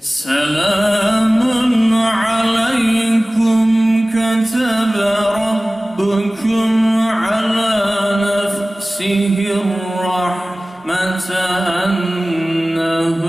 سلام عليكم كتب ربكم على نفسه الرحمة أنه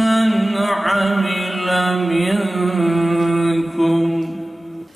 من عمل منكم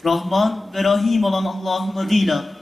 Rahman ve Rahim olan Allah'ın adıyla.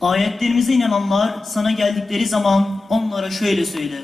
Ayetlerimize inananlar sana geldikleri zaman onlara şöyle söyle.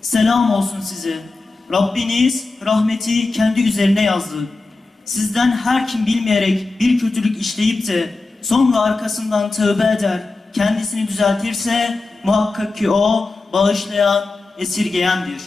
Selam olsun size. Rabbiniz rahmeti kendi üzerine yazdı. Sizden her kim bilmeyerek bir kötülük işleyip de sonra arkasından tövbe eder, kendisini düzeltirse muhakkak ki o bağışlayan, esirgeyendir.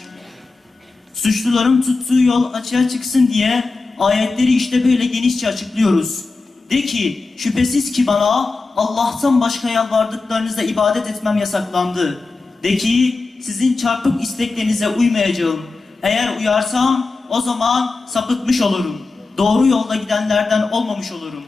Suçluların tuttuğu yol açığa çıksın diye ayetleri işte böyle genişçe açıklıyoruz. De ki şüphesiz ki bana Allah'tan başka yalvardıklarınıza ibadet etmem yasaklandı. De ki sizin çarpık isteklerinize uymayacağım. Eğer uyarsam o zaman sapıtmış olurum. Doğru yolda gidenlerden olmamış olurum.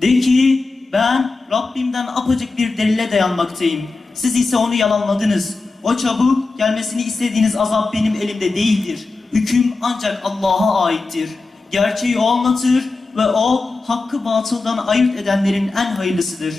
De ki ben Rabbimden apacık bir delile dayanmaktayım. Siz ise onu yalanladınız. O çabuk gelmesini istediğiniz azap benim elimde değildir. Hüküm ancak Allah'a aittir. Gerçeği o anlatır ve o hakkı batıldan ayırt edenlerin en hayırlısıdır.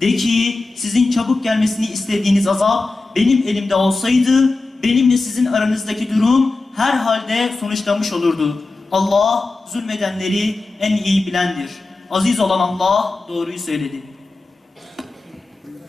De ki sizin çabuk gelmesini istediğiniz azap benim elimde olsaydı benimle sizin aranızdaki durum her halde sonuçlanmış olurdu. Allah zulmedenleri en iyi bilendir. Aziz olan Allah doğruyu söyledi.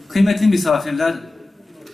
Kıymetli misafirler,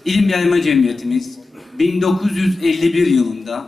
İlim Yayma Cemiyetimiz 1951 yılında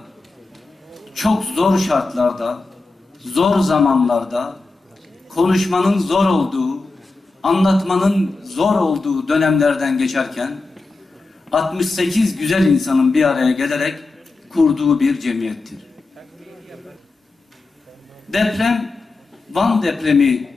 çok zor şartlarda, zor zamanlarda konuşmanın zor olduğu, anlatmanın zor olduğu dönemlerden geçerken 68 güzel insanın bir araya gelerek kurduğu bir cemiyettir. Deprem, Van depremi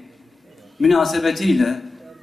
münasebetiyle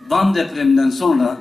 Van depreminden sonra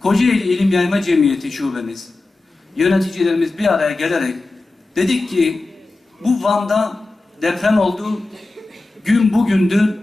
Kocaeli İlim Yayma Cemiyeti şubemiz, yöneticilerimiz bir araya gelerek dedik ki bu Van'da deprem oldu, gün bugündür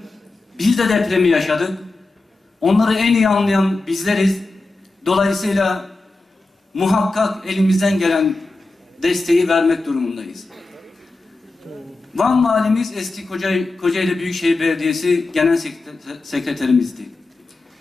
biz de depremi yaşadık. Onları en iyi anlayan bizleriz. Dolayısıyla muhakkak elimizden gelen desteği vermek durumundayız. Van Valimiz eski Kocaeli, Kocaeli Büyükşehir Belediyesi Genel Sekreter- Sekreterimizdi.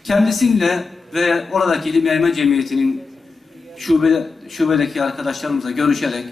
Kendisiyle ve oradaki İlim Yayma Cemiyeti'nin şube, şubedeki arkadaşlarımızla görüşerek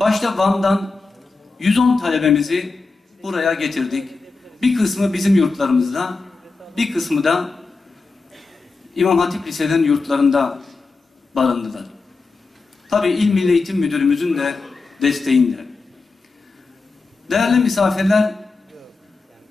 başta Van'dan 110 talebemizi buraya getirdik. Bir kısmı bizim yurtlarımızda, bir kısmı da İmam Hatip Lise'nin yurtlarında barındılar. Tabii İl Milli Eğitim Müdürümüzün de desteğinde. Değerli misafirler,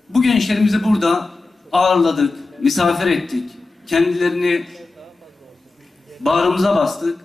bu gençlerimizi burada ağırladık, misafir ettik. Kendilerini bağrımıza bastık.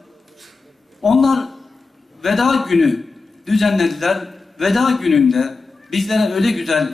Onlar veda günü düzenlediler. Veda gününde bizlere öyle güzel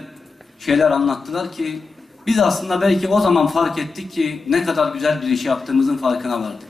şeyler anlattılar ki biz aslında belki o zaman fark ettik ki ne kadar güzel bir iş yaptığımızın farkına vardık.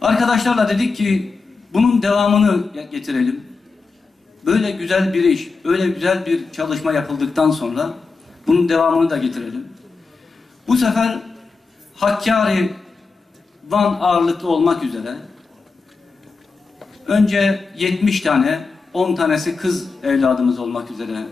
Arkadaşlarla dedik ki bunun devamını getirelim. Böyle güzel bir iş, öyle güzel bir çalışma yapıldıktan sonra bunun devamını da getirelim. Bu sefer Hakkari, Van ağırlıklı olmak üzere önce 70 tane, 10 tanesi kız evladımız olmak üzere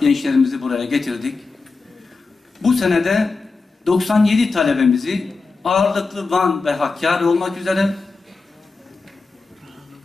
gençlerimizi buraya getirdik. Bu senede 97 talebemizi ağırlıklı Van ve Hakkari olmak üzere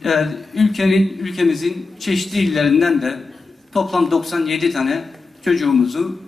eğer ülkenin ülkemizin çeşitli illerinden de toplam 97 tane çocuğumuzu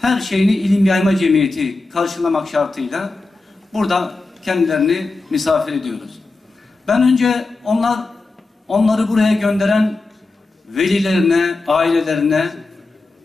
her şeyini ilim yayma cemiyeti karşılamak şartıyla burada kendilerini misafir ediyoruz. Ben önce onlar onları buraya gönderen velilerine, ailelerine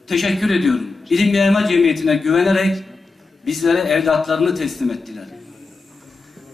teşekkür ediyorum. İlim yayma cemiyetine güvenerek bizlere evlatlarını teslim ettiler.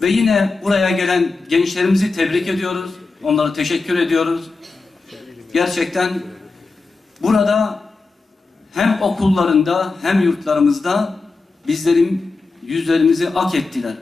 Ve yine buraya gelen gençlerimizi tebrik ediyoruz. Onlara teşekkür ediyoruz. Gerçekten burada hem okullarında hem yurtlarımızda bizlerin yüzlerimizi ak ettiler.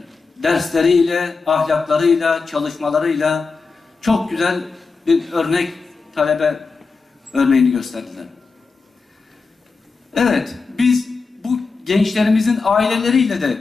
Dersleriyle, ahlaklarıyla, çalışmalarıyla çok güzel bir örnek talebe örneğini gösterdiler. Evet, biz bu gençlerimizin aileleriyle de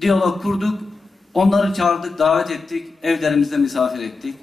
diyalog kurduk. Onları çağırdık, davet ettik, evlerimizde misafir ettik.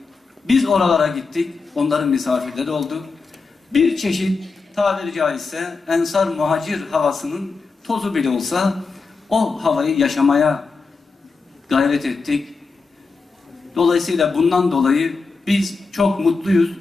Biz oralara gittik, onların misafirleri olduk. Bir çeşit tabiri caizse ensar muhacir havasının tozu bile olsa o havayı yaşamaya gayret ettik. Dolayısıyla bundan dolayı biz çok mutluyuz.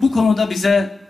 Bu konuda bize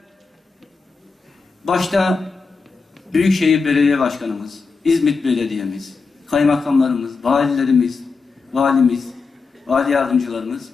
başta Büyükşehir Belediye Başkanımız, İzmit Belediye'miz, kaymakamlarımız, valilerimiz, valimiz, vali yardımcılarımız,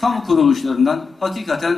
kamu kuruluşlarından hakikaten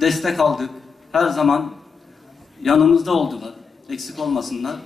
destek aldık. Her zaman yanımızda oldular. Eksik olmasınlar.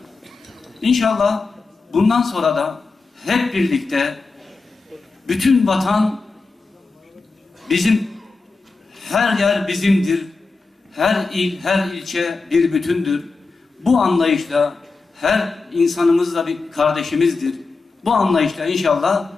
İnşallah bundan sonra da hep birlikte bütün vatan bizim her yer bizimdir. Her il, her ilçe bir bütündür. Bu anlayışla her insanımız da bir kardeşimizdir. Bu anlayışla inşallah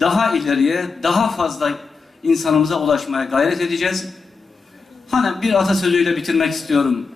daha ileriye, daha fazla insanımıza ulaşmaya gayret edeceğiz. Hani bir atasözüyle bitirmek istiyorum.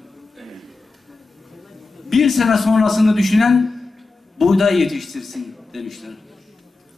Bir sene sonrasını düşünen buğday yetiştirsin demişler.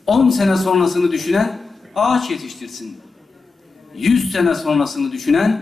On sene sonrasını düşünen ağaç yetiştirsin. Yüz sene sonrasını düşünen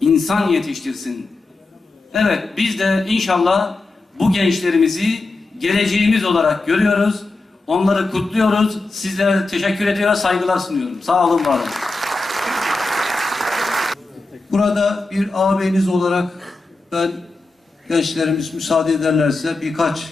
insan yetiştirsin. Evet biz de inşallah bu gençlerimizi geleceğimiz olarak görüyoruz. Onları kutluyoruz. Sizlere teşekkür ediyor, saygılar sunuyorum. Sağ olun, var olun. Burada bir ağabeyiniz olarak ben gençlerimiz müsaade ederlerse birkaç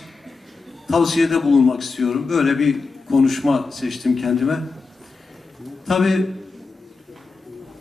tavsiyede bulunmak istiyorum. Böyle bir konuşma seçtim kendime. Tabii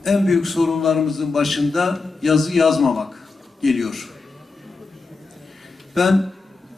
en büyük sorunlarımızın başında yazı yazmamak geliyor. Ben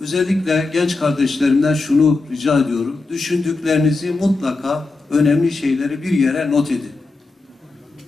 özellikle genç kardeşlerimden şunu rica ediyorum. Düşündüklerinizi mutlaka önemli şeyleri bir yere not edin.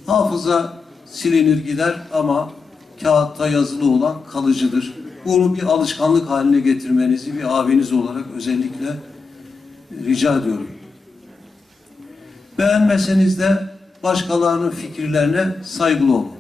Hafıza silinir gider ama kağıtta yazılı olan kalıcıdır. Bunu bir alışkanlık haline getirmenizi bir abiniz olarak özellikle rica ediyorum. Beğenmeseniz de başkalarının fikirlerine saygılı olun.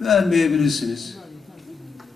Beğenmeyebilirsiniz.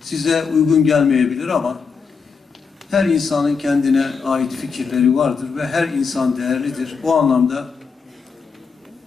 Size uygun gelmeyebilir ama her insanın kendine ait fikirleri vardır ve her insan değerlidir. Bu anlamda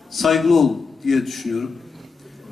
saygılı olun diye düşünüyorum.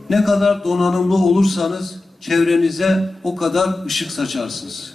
Ne kadar donanımlı olursanız çevrenize o kadar ışık saçarsınız.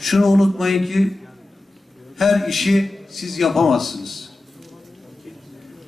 Şunu unutmayın ki her işi siz yapamazsınız.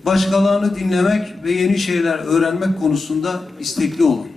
Başkalarını dinlemek ve yeni şeyler öğrenmek konusunda istekli olun.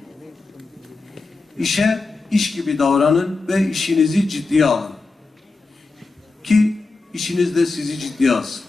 İşe iş gibi davranın ve işinizi ciddiye alın. Ki işiniz de sizi ciddiye alsın.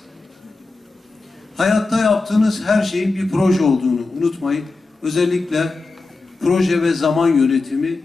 Hayatta yaptığınız her şeyin bir proje olduğunu unutmayın. Özellikle proje ve zaman yönetimi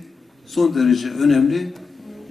son derece önemli.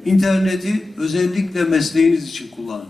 İnterneti özellikle mesleğiniz için kullanın.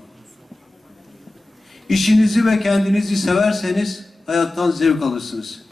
İşinizi ve kendinizi severseniz hayattan zevk alırsınız.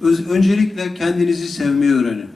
Öz- öncelikle kendinizi sevmeyi öğrenin.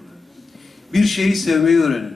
Bir şeyi sevmeyi öğrenin.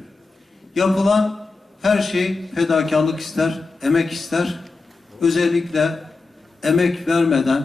Yapılan her şey fedakarlık ister, emek ister. Özellikle emek vermeden,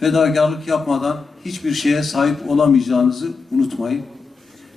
fedakarlık yapmadan hiçbir şeye sahip olamayacağınızı unutmayın.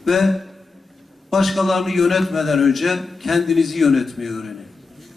Ve başkalarını yönetmeden önce kendinizi yönetmeyi öğrenin.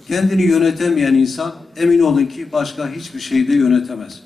Kendini yönetemeyen insan emin olun ki başka hiçbir şeyi de yönetemez.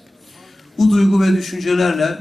Bu duygu ve düşüncelerle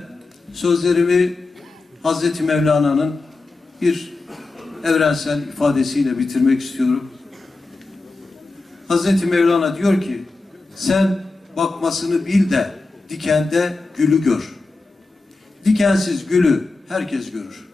sözlerimi Hazreti Mevlana'nın bir evrensel ifadesiyle bitirmek istiyorum. Hazreti Mevlana diyor ki, sen bakmasını bil de dikende gülü gör. Dikensiz gülü herkes görür.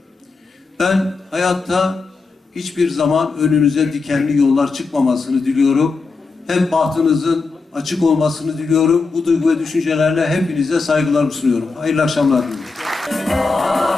Ben hayatta hiçbir zaman önünüze dikenli yollar çıkmamasını diliyorum. Hep bahtınızın açık olmasını diliyorum. Bu duygu ve düşüncelerle hepinize saygılarımı sunuyorum. Hayırlı akşamlar diliyorum.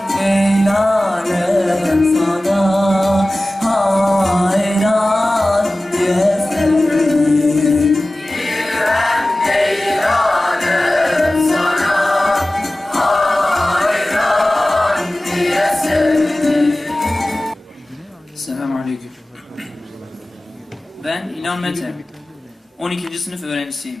Öğrencisiyim.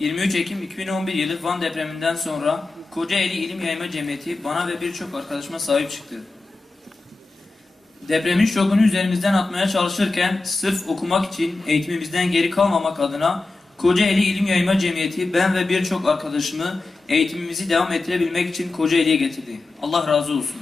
23 Ekim 2011 yılı Van depreminden sonra Kocaeli İlim Yayma Cemiyeti bana ve birçok arkadaşıma sahip çıktı. Depremin şokunu üzerimizden atmaya çalışırken sırf okumak için eğitimimizden geri kalmamak adına Kocaeli İlim Yayma Cemiyeti ben ve birçok arkadaşımı eğitimimizi devam ettirebilmek için Kocaeli'ye getirdi. Allah razı olsun.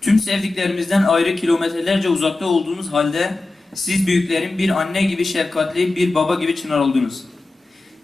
Tüm sevdiklerimizden ayrı kilometrelerce uzakta olduğunuz halde siz büyüklerin bir anne gibi şefkatli, bir baba gibi çınar oldunuz.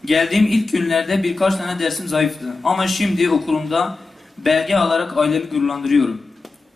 Geldiğim ilk günlerde birkaç tane dersim zayıftı ama şimdi okulumda belge alarak ailemi gururlandırıyorum.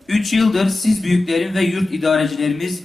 3 yıldır siz büyüklerin ve yurt idarecilerimiz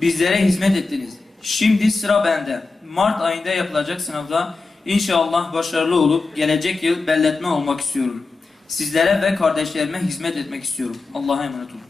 bizlere hizmet ettiniz. Şimdi sıra bende. Mart ayında yapılacak sınavda inşallah başarılı olup gelecek yıl belletme olmak istiyorum. Sizlere ve kardeşlerime hizmet etmek istiyorum. Allah'a emanet olun.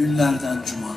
Günlerden cuma.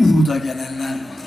Uhud'a gelenler var.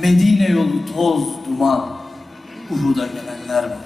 Medine yolu toz duman. Uhud'a gelenler var.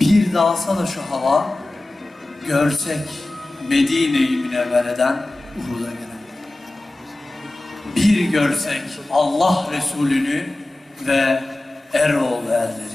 Bir dağılsa da şu hava, görsek Medine'yi münevvereden Uhud'a gelenler. Bir görsek Allah Resulü'nü ve Eroğlu erleri.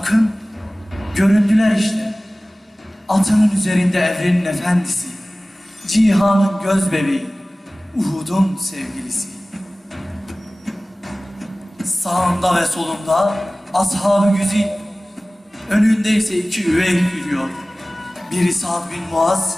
Bakın, göründüler işte. Atının üzerinde evrenin efendisi. Cihanın göz bebeği. Uhud'un sevgilisi. Sağında ve solunda ashab-ı güzin. Önünde ise iki üvey yürüyor. Biri Sa'd bin Muaz,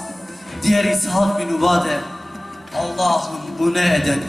diğeri Sa'd bin Ubade. Allah'ım bu ne edeni.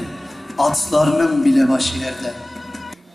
Atlarının bile başı yerde.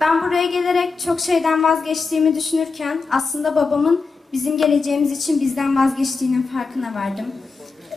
Ben buraya gelerek çok şeyden vazgeçtiğimi düşünürken aslında babamın bizim geleceğimiz için bizden vazgeçtiğinin farkına vardım.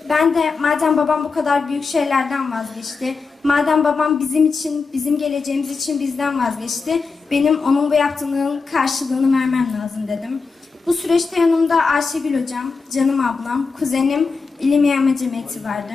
Ben de madem babam bu kadar büyük şeylerden vazgeçti, madem babam bizim için, bizim geleceğimiz için bizden vazgeçti, benim onun bu yaptığının karşılığını vermem lazım dedim. Bu süreçte yanımda Ayşegül hocam, canım ablam, kuzenim, İlim Yayma Cemiyeti vardı.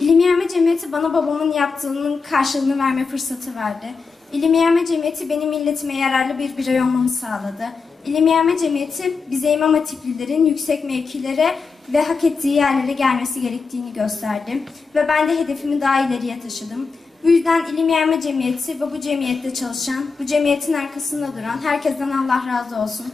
İlim Cemiyeti bana babamın yaptığının karşılığını verme fırsatı verdi. İlim Yayma Cemiyeti benim milletime yararlı bir birey olmamı sağladı. İlim Yayma Cemiyeti bize imam hatiplilerin yüksek mevkilere ve hak ettiği yerlere gelmesi gerektiğini gösterdi. Ve ben de hedefimi daha ileriye taşıdım. Bu yüzden İlim Yayma Cemiyeti ve bu cemiyette çalışan, bu cemiyetin arkasında duran herkesten Allah razı olsun.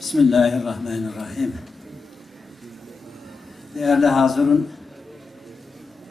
Bismillahirrahmanirrahim. Değerli hazırın,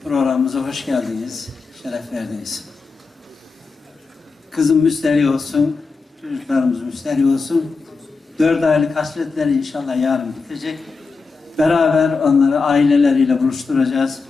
programımıza hoş geldiniz, şeref verdiniz. Kızım müsterih olsun, çocuklarımız müsterih olsun. Dört aylık hasretleri inşallah yarın bitecek. Beraber onları aileleriyle buluşturacağız.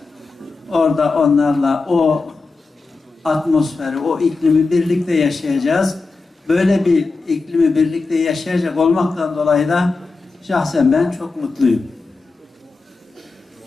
Orada onlarla o atmosferi, o iklimi birlikte yaşayacağız. Böyle bir iklimi birlikte yaşayacak olmaktan dolayı da şahsen ben çok mutluyum.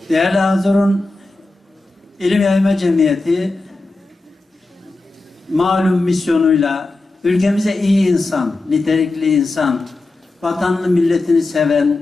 Değerli Hazırun İlim Yayma Cemiyeti malum misyonuyla ülkemize iyi insan, nitelikli insan, vatanını milletini seven,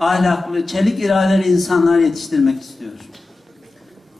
ahlaklı, çelik iradeli insanlar yetiştirmek istiyor.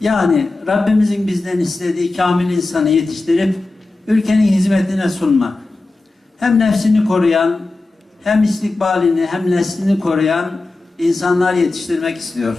Yani Rabbimizin bizden istediği kamil insanı yetiştirip ülkenin hizmetine sunmak. Hem nefsini koruyan, hem istikbalini, hem neslini koruyan insanlar yetiştirmek istiyor.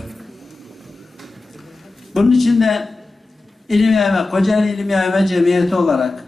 Bunun için de İlim Yayma, Kocaeli İlim Yayma Cemiyeti olarak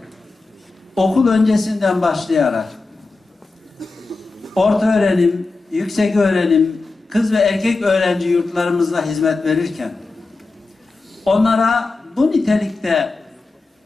okul öncesinden başlayarak orta öğrenim, yüksek öğrenim, kız ve erkek öğrenci yurtlarımızda hizmet verirken onlara bu nitelikte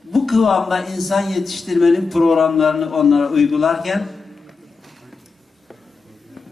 bu kıvamda insan yetiştirmenin programlarını onlara uygularken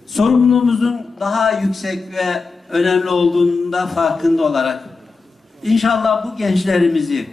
sorumluluğumuzun daha yüksek ve önemli olduğunu da farkında olarak İnşallah bu gençlerimizi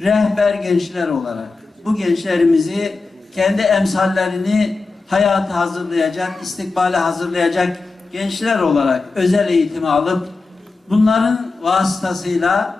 rehber gençler olarak bu gençlerimizi kendi emsallerini hayata hazırlayacak, istikbale hazırlayacak gençler olarak özel eğitimi alıp bunların vasıtasıyla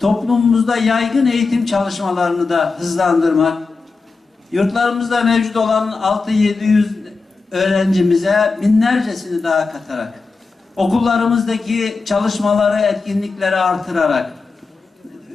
toplumumuzda yaygın eğitim çalışmalarını da hızlandırmak, yurtlarımızda mevcut olan 6-700 öğrencimize binlercesini daha katarak okullarımızdaki çalışmaları, etkinlikleri artırarak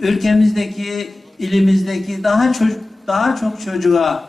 ülkemizdeki, ilimizdeki daha çocuk daha çok çocuğa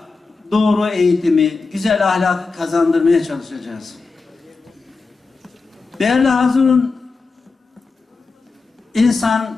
doğru eğitimi, güzel ahlakı kazandırmaya çalışacağız. Değerli Hazırın, insan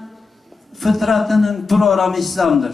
fıtratının programı İslam'dır.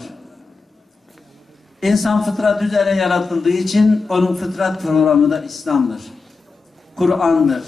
İnsan fıtrat üzere yaratıldığı için onun fıtrat programı da İslam'dır. Kur'an'dır.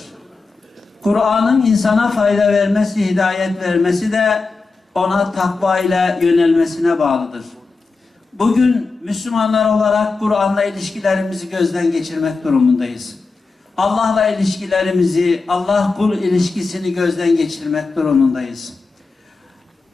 Kur'an'ın insana fayda vermesi, hidayet vermesi de ona takva ile yönelmesine bağlıdır. Bugün Müslümanlar olarak Kur'an'la ilişkilerimizi gözden geçirmek durumundayız. Allah'la ilişkilerimizi, Allah kul ilişkisini gözden geçirmek durumundayız.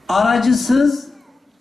Aracısız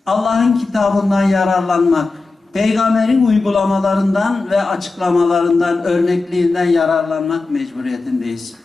Allah'ın kitabından yararlanmak, peygamberin uygulamalarından ve açıklamalarından, örnekliğinden yararlanmak mecburiyetindeyiz.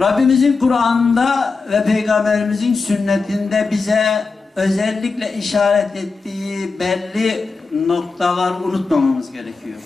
Rabbimizin Kur'an'da ve Peygamberimizin sünnetinde bize özellikle işaret ettiği belli noktalar unutmamamız gerekiyor.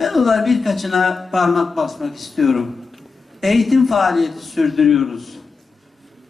Ben onlara birkaçına parmak basmak istiyorum. Eğitim faaliyeti sürdürüyoruz.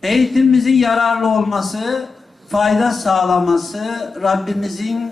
Eğitimimizin yararlı olması, fayda sağlaması Rabbimizin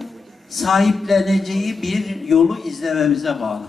sahipleneceği bir yolu izlememize bağlı.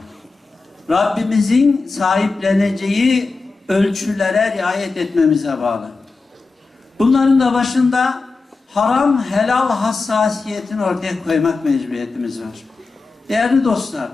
Rabbimizin sahipleneceği ölçülere riayet etmemize bağlı. Bunların da başında haram helal hassasiyetini ortaya koymak mecburiyetimiz var. Değerli dostlar,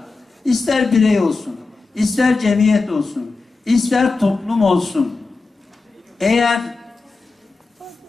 ister birey olsun, ister cemiyet olsun, ister toplum olsun, eğer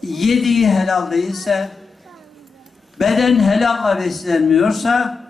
yediği helal değilse, beden helalla beslenmiyorsa,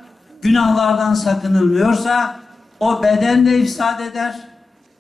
günahlardan sakınılmıyorsa, o beden de ifsad eder,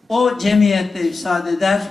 o cemiyette ifsad eder,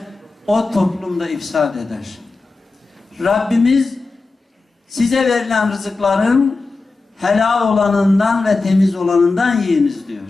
o toplumda ifsad eder. Rabbimiz size verilen rızıkların helal olanından ve temiz olanından yiyiniz diyor.